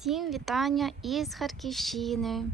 Всім вітання із Харківщини.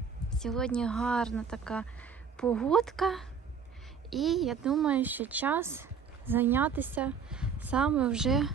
Сьогодні гарна така погодка, і я думаю, що час зайнятися саме вже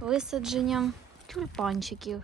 висадженням тюльпанчиків.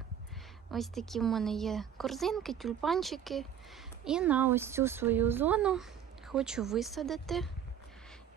Ось такі в мене є корзинки, тюльпанчики. І на ось цю свою зону хочу висадити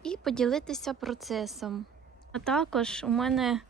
і поділитися процесом. А також у мене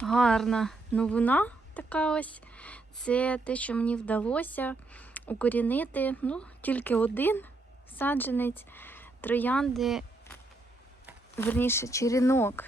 гарна новина така ось. Це те, що мені вдалося укорінити ну, тільки один саджанець троянди, верніше, черенок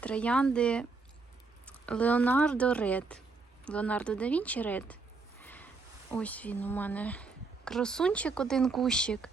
троянди Леонардо Ред. Леонардо да Вінчі Ред. Ось він у мене красунчик, один кущик.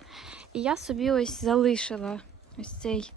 І я собі ось залишила ось цей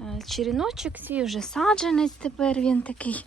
е, череночок, свій вже саджанець. Тепер він такий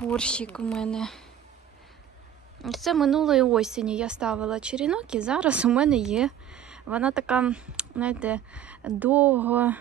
горщик у мене. Це минулої осені я ставила черенок, і зараз у мене є. Вона така, знаєте, довго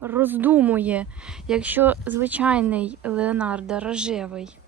роздумує. Якщо звичайний Леонардо рожевий,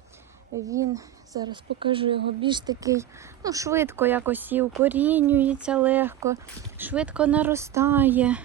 він, зараз покажу його, більш такий, ну, швидко якось і укорінюється легко, швидко наростає.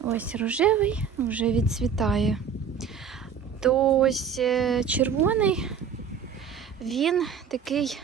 Ось рожевий вже відцвітає. То ось е, червоний, він такий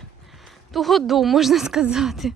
тугоду, можна сказати.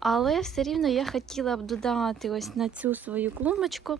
Але все рівно я хотіла б додати ось на цю свою клумбочку.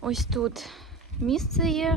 Ось тут місце є.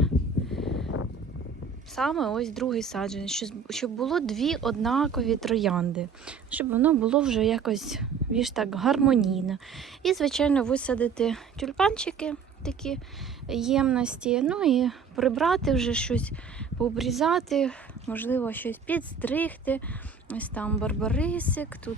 Саме ось другий саджанець, щоб- щоб було дві однакові троянди, щоб воно було вже якось більш так гармонійно. І, звичайно, висадити тюльпанчики, такі ємності, ну і прибрати вже щось, пообрізати, можливо, щось підстригти. Ось там барбарисик, тут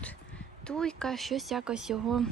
туйка, щось якось його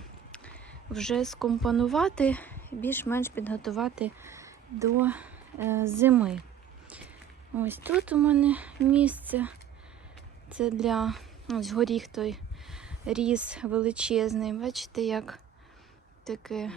вже скомпонувати, більш-менш підготувати до е, зими. Ось тут у мене місце. Це для ось горіх той ріс величезний. Бачите, як таке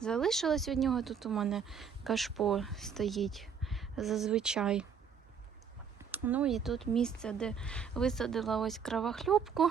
залишилось від нього. Тут у мене кашпо стоїть зазвичай. Ну і тут місце, де висадила ось кровохлюбку.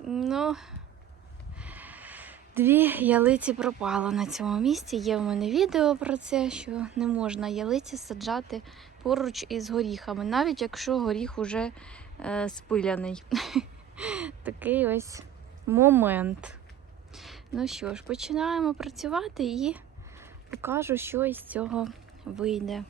Ну, дві ялиці пропало на цьому місці. Є в мене відео про це, що не можна ялиці саджати поруч із горіхами, навіть якщо горіх уже е, спиляний. Такий ось момент. Ну що ж, починаємо працювати і покажу, що із цього вийде.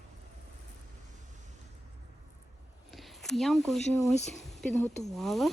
Ямку вже ось підготувала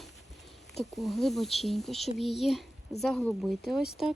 таку глибоченьку, щоб її заглубити ось так.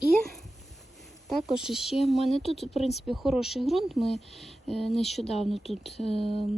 І також ще в мене тут, в принципі, хороший ґрунт. Ми е, нещодавно тут е,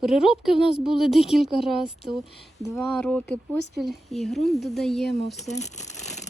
переробки в нас були декілька разів, то два роки поспіль і ґрунт додаємо, все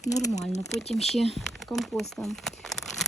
нормально. Потім ще компостом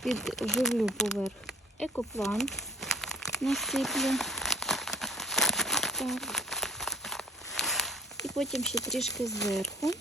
підживлю поверх екоплан насиплю. Так. І потім ще трішки зверху.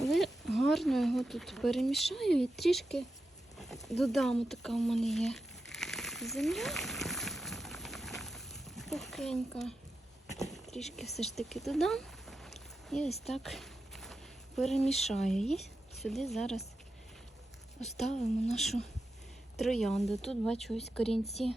Але гарно його тут перемішаю і трішки додам. Така у мене є земля пухкенька. Трішки все ж таки додам. І ось так перемішаю. І сюди зараз поставимо нашу троянду. Тут бачу ось корінці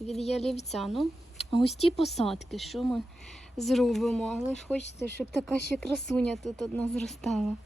від ялівця. Ну, густі посадки, що ми зробимо, але ж хочеться, щоб така ще красуня тут одна зростала.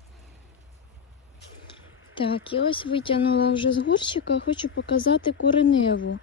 Так, і ось витягнула вже з горщика, хочу показати кореневу.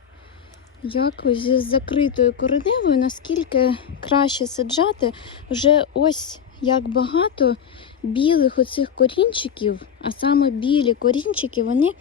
Як ось з закритою кореневою, наскільки краще саджати, вже ось як багато білих оцих корінчиків, а саме білі корінчики, вони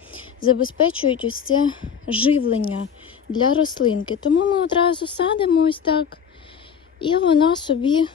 забезпечують ось це живлення для рослинки. Тому ми одразу садимо ось так. І вона собі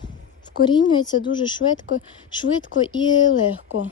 вкорінюється дуже швидко, швидко і легко.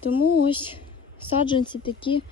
Тому ось саджанці такі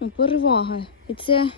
ну, переваги. І це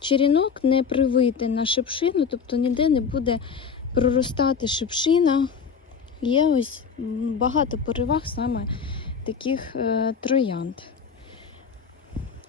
черенок не привитий на шипшину, тобто ніде не буде проростати шипшина. Є ось багато переваг саме таких е, троянд.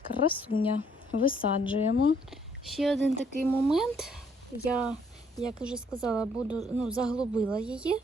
Красуня. Висаджуємо. Ще один такий момент. Я як вже сказала, буду ну, заглубила її.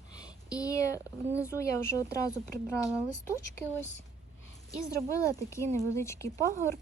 І внизу я вже одразу прибрала листочки ось і зробила такий невеличкий пагорб.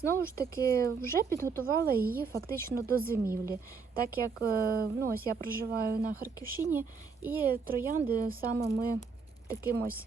Знову ж таки, вже підготувала її фактично до зимівлі. Так як е, ну, ось я проживаю на Харківщині, і троянди саме ми таким ось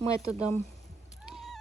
методом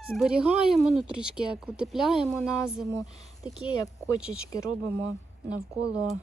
зберігаємо, ну трішки як утепляємо на зиму, такі як кочечки робимо навколо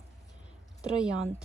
троянд.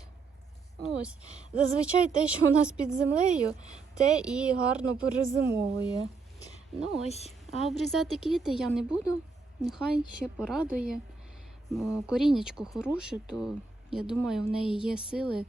Ну, Ось. Зазвичай те, що у нас під землею, те і гарно перезимовує. Ну ось. А обрізати квіти я не буду. Нехай ще порадує. Бо Коріннячко хороше, то я думаю, в неї є сили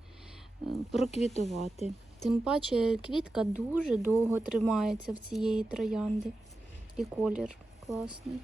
е, проквітувати. Тим паче квітка дуже довго тримається в цієї троянди. І колір класний.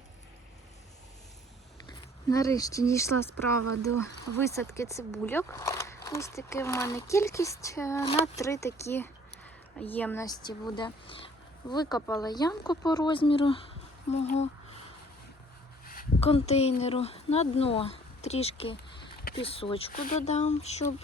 Нарешті дійшла справа до висадки цибульок. Ось таке в мене кількість е, на три такі ємності буде. Викопала ямку по розміру мого контейнеру. На дно трішки пісочку додам, щоб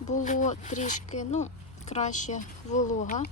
було трішки, ну, краще волога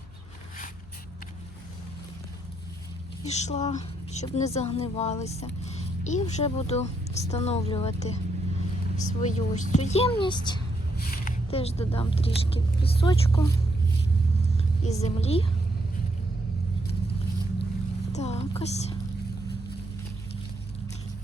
пішла, щоб не загнивалися. І вже буду встановлювати свою ось цю ємність. Теж додам трішки пісочку і землі. Так ось.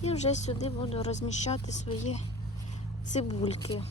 І вже сюди буду розміщати свої цибульки.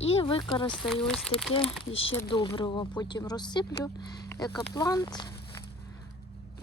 І використаю ось таке ще добриво. Потім розсиплю екоплант,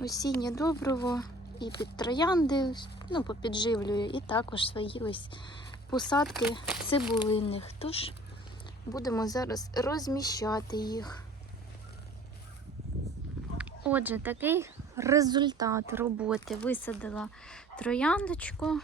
осіннє добриво і під троянди, ну, попідживлюю, і також свої ось посадки цибулинних. Тож будемо зараз розміщати їх. Отже, такий результат роботи. Висадила трояндочку,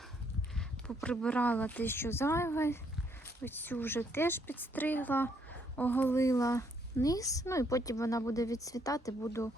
поприбирала те, що зайве. Оцю вже теж підстригла, оголила низ, ну і потім вона буде відцвітати, буду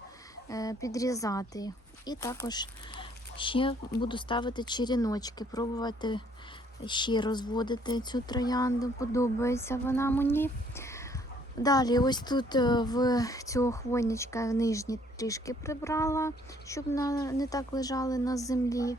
е, підрізати. І також ще буду ставити черіночки, пробувати ще розводити цю троянду. Подобається вона мені. Далі, ось тут е, в цього хвойничка нижні трішки прибрала, щоб не так лежали на землі.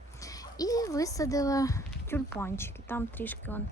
І висадила тюльпанчики. Там трішки он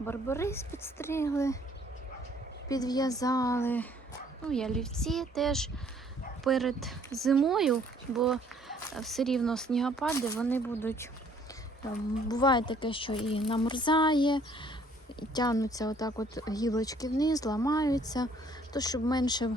барбарис підстригли, підв'язали. Ну, ялівці теж перед зимою, бо все рівно снігопади вони будуть. ем, Буває таке, що і намерзає, і тягнуться отак от гілочки вниз, ламаються. То, щоб менше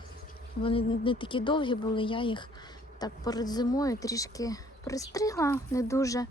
вони не такі довгі були, я їх так перед зимою трішки пристригла. Не дуже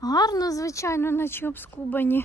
гарно, звичайно, наче обскубані,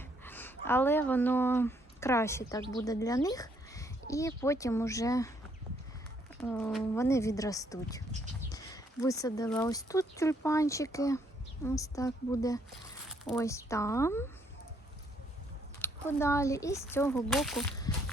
але воно краще так буде для них. І потім уже е, вони відростуть. Висадила ось тут тюльпанчики. Ось так буде. Ось там подалі. І з цього боку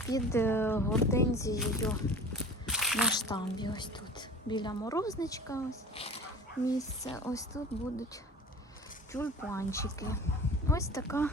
під е, гортензією на штамбі. Ось тут. Біля морозничка ось місце. Ось тут будуть тюльпанчики. Ось така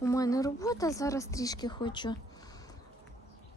у мене робота. Зараз трішки хочу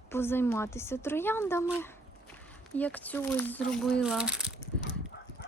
позайматися трояндами, як цю ось зробила.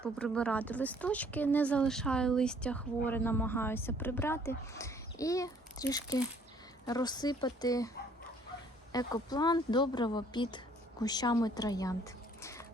Поприбирати листочки, не залишаю листя хворе, намагаюся прибрати. І трішки розсипати екоплант добриво під кущами троянд.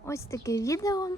Ось таке відео.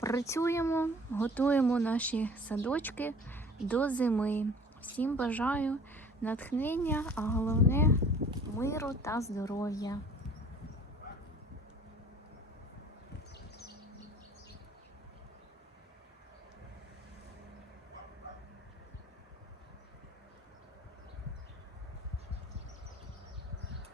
Працюємо, готуємо наші садочки до зими. Всім бажаю натхнення, а головне миру та здоров'я.